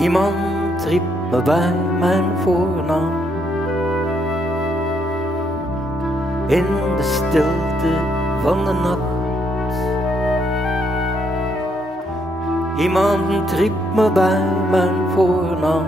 Iemand riep me bij mijn voornaam. In de stilte van de nacht. Iemand riep me bij mijn voornaam.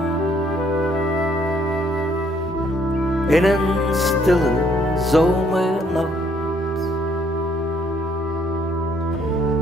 In een stille zomernacht.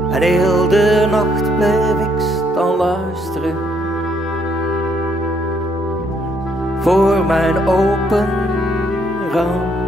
En heel de nacht bleef ik staan luisteren. Voor mijn open raam.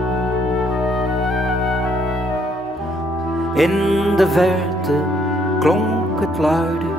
In de verte klonk het luiden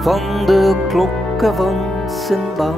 van de klokken van Sinbad.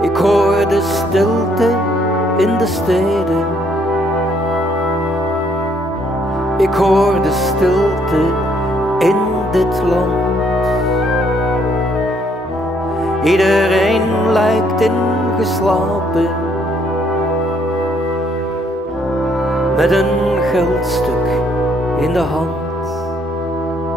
Ik hoor de stilte in de steden. Ik hoor de stilte in Iedereen lijkt ingeslapen. Met een geldstuk in de hand.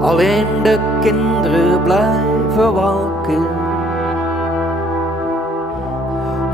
Alleen de kinderen blijven waken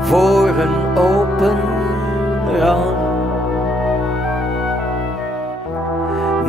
voor een open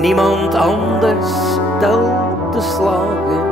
Niemand anders telt de slagen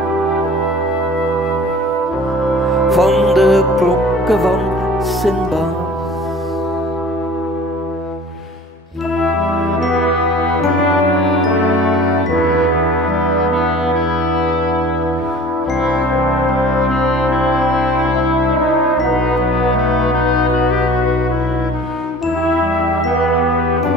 van de klokken van Sinbad.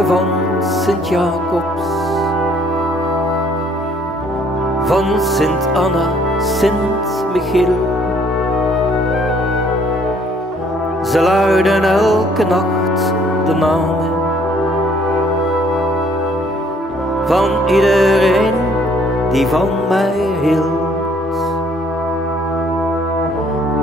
Van Sint-Jacobs, van Sint-Anna, Sint-Michiel. Ze luiden elke nacht de namen van iedereen die van mij hield.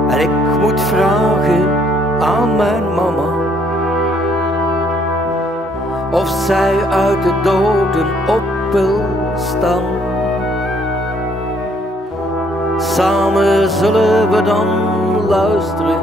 En ik moet vragen aan mijn mama of zij uit de doden op wil staan. Samen zullen we dan luisteren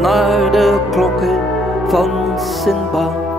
naar de klokken van Sinbad.